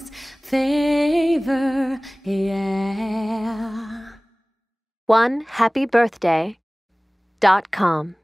favor yeah. One happy birthday dot com.